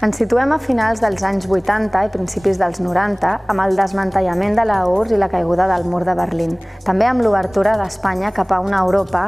Ens situem a finals dels anys 80 i principis dels 90 amb el desmantellament de la URSS i la caiguda del mur de Berlín, també amb l'obertura d'Espanya cap a una Europa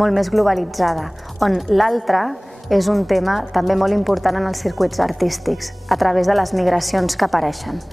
molt més globalitzada, on l'altre és un tema també molt important en els circuits artístics, a través de les migracions que apareixen.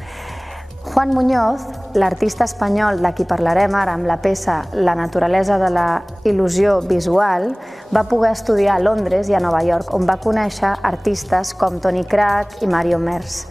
Juan Muñoz, l'artista espanyol de qui parlarem ara amb la peça La naturalesa de la il·lusió visual, va poder estudiar a Londres i a Nova York, on va conèixer artistes com Tony Crack i Mario Mers.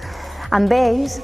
Amb ells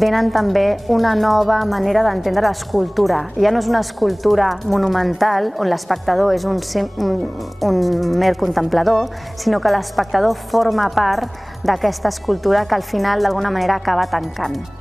venen també una nova manera d'entendre l'escultura. Ja no és una escultura monumental on l'espectador és un, un, un mer contemplador, sinó que l'espectador forma part d'aquesta escultura que al final d'alguna manera acaba tancant.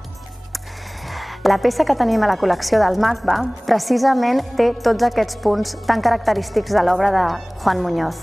La peça que tenim a la col·lecció del MACBA precisament té tots aquests punts tan característics de l'obra de Juan Muñoz.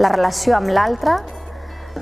La relació amb l'altre,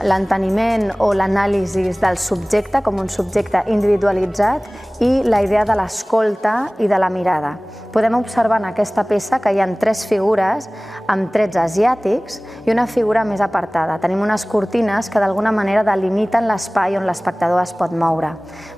l'enteniment o l'anàlisi del subjecte com un subjecte individualitzat i la idea de l'escolta i de la mirada. Podem observar en aquesta peça que hi ha tres figures amb trets asiàtics i una figura més apartada. Tenim unes cortines que d'alguna manera delimiten l'espai on l'espectador es pot moure.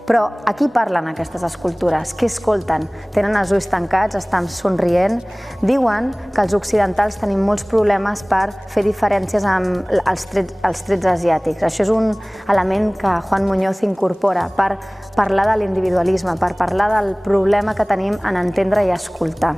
Però a qui parlen aquestes escultures? Què escolten? Tenen els ulls tancats, estan somrient? Diuen que els occidentals tenim molts problemes per fer diferències amb els trets, els trets asiàtics. Això és un element que Juan Muñoz incorpora per parlar de l'individualisme, per parlar del problema que tenim en entendre i escoltar.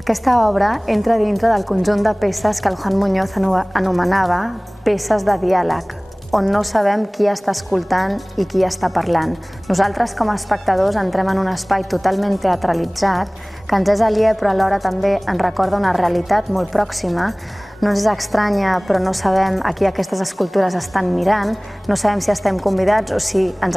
Aquesta obra entra dintre del conjunt de peces que el Juan Muñoz anomenava peces de diàleg, on no sabem qui està escoltant i qui està parlant. Nosaltres, com a espectadors, entrem en un espai totalment teatralitzat, que ens és aliè, però alhora també ens recorda una realitat molt pròxima, no ens estranya, però no sabem a qui aquestes escultures estan mirant, no sabem si estem convidats o si ens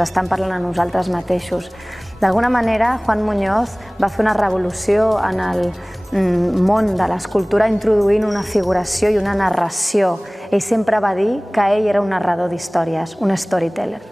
estan parlant a nosaltres mateixos. D'alguna manera, Juan Muñoz va fer una revolució en el Mm, món de l'escultura introduint una figuració i una narració. Ell sempre va dir que ell era un narrador d'històries, un storyteller.